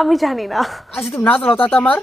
আমি জানি না আচ্ছা তুমি না জানো তাতে আমার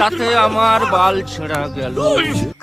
তাতে আমার বাল ছেঁড়া গেল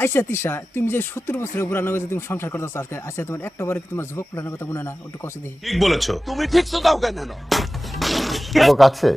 আচ্ছা তিশা তুমি যে সত্তর বছরের বুড়া নগে তুমি সংসার করতেছো আজকে আচ্ছা তোমার একটা বারে কি তোমার যুবক পুরানোর কথা মনে না ওটা কষে দেখি ঠিক বলেছো যুবক আছে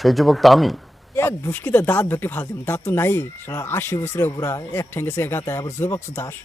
সেই যুবক তো আমি এক ভুসকিতে দাঁত ভেটে ফাল দিম দাঁত তো নাই সারা আশি বছরের বুড়া এক ঠেঙ্গে সে গাতায় আবার যুবক তো দাস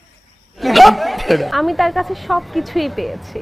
আমি তার কাছে সব কিছুই পেয়েছি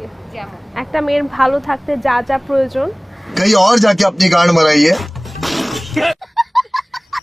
একটা মেয়ের ভালো থাকতে যা যা প্রয়োজন कहीं और जाके अपनी गांड मराई है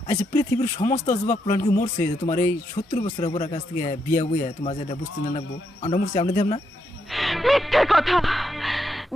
আচ্ছা পৃথিবীর সমস্ত যুবক পুরান কি মরছে? যে তোমার এই সত্তর বছরের বুড়ার কাছ থেকে বিয়ে বইয়া তোমার যেটা বুঝতে না লাগবো আমরা মরছি আমরা দেব না?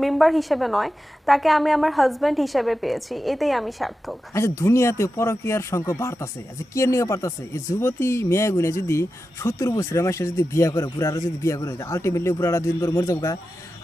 মেম্বার হিসেবে নয় তাকে আমি আমার হাজব্যান্ড হিসেবে পেয়েছি এতেই আমি সার্থক। আচ্ছা দুনিয়াতে পরকীয়ার সংখ্যা বাড়তাছে। আচ্ছা কে নিয়ে বাড়তাছে? এই যুবতী মেয়ে গুনে যদি সত্তর বছরের মাসে যদি বিয়ে করে বুড়ারা যদি বিয়ে করে আলটিমেটলি বুড়ারা দুদিন পরে মরে যাব।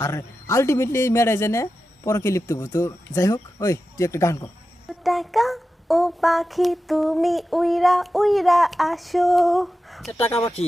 আর আলটিমেটলি মেয়েরা জানে পরকে লিপ্ত হব তো যাই হোক ওই তুই একটা গান কর। টাকা ও পাখি তুমি উইরা উইরা আসো। আচ্ছা টাকা বাকি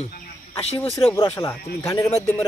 আশি বছরের বুড়া শালা তুমি গানের মাধ্যমে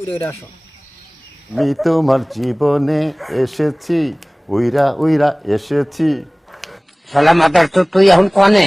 উড়ে উড়ে আসো। আমি তোমার জীবনে এসেছি উইরা উইরা এসেছি। শালা মাদার তো তুই এখন কনে?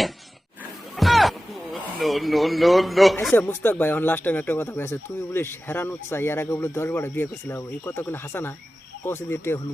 আচ্ছা মুস্তাক ভাই এখন লাস্ট টাইম একটা কথা কয়েছে তুমি বলে হেরানো চাই এর আগে বলে দশ বারে বিয়ে করছিল এই কথা কোনো হাসা না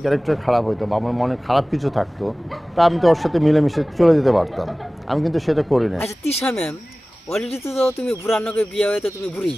ক্যারেক্টার খারাপ হইতো বা আমার মনে খারাপ কিছু থাকতো তা আমি তো ওর সাথে মিলেমিশে চলে যেতে পারতাম। আমি কিন্তু সেটা করি না আচ্ছা তিশা ম্যাম অলরেডি তো তুমি বুড়ার নগে বিয়ে হয়ে তো তুমি বুড়ি।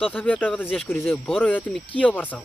তথাপি একটা কথা জিজ্ঞেস করি যে বড় হয়ে তুমি কী হবার চাও?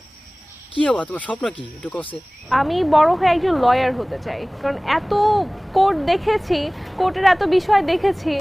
কি হবা তোমার স্বপ্ন কি? একটু কষে আমি বড় হয়ে একজন লয়ার হতে চাই কারণ এত কোর্ট দেখেছি কোর্টের এত বিষয় দেখেছি।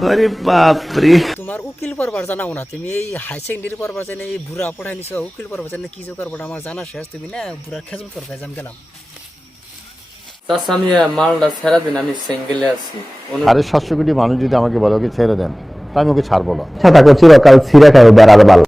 তোমার উকিল পড়বার জানাও না তুমি এই হাই সেকেন্ডারি পড়বার জানে এই বুড়া পড়াই নিছো উকিল পড়বার জানে কি যে করবার আমার জানা শেষ তুমি না বুড়ার খেজম করবে জাম গেলাম। চাচা আমি মালটা ছেড়া দিন আমি সিঙ্গেলে আছি। আরে সাতশো কোটি মানুষ যদি আমাকে বলো ওকে ছেড়ে দেন তা আমি ওকে ছাড়বো না। আচ্ছা তাকে চিরকাল ছিঁড়ে খাবে বেড়ার বাল